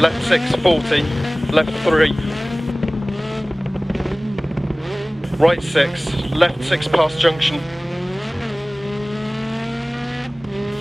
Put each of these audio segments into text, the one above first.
left 6, 40, left 3. Right 6, left 6 past junction.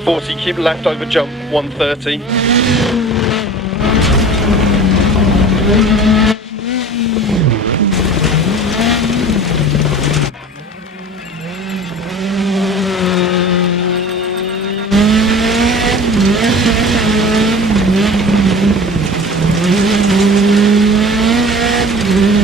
40, keep left over jump, 130.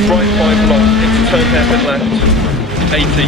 Right 5 long, into turn left, 80.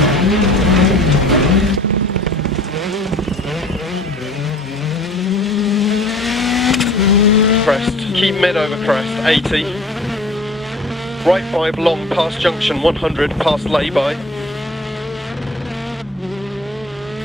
Crest, keep mid over crest, 80. Right 5 long past junction, 100 past lay-by.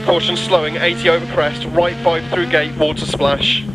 Caution slowing, 80 over crest, right 5 through gate, water splash.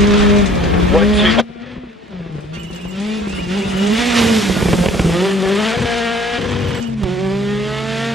2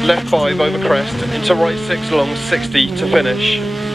Left 5 over crest, into right 6 long, 60 to finish.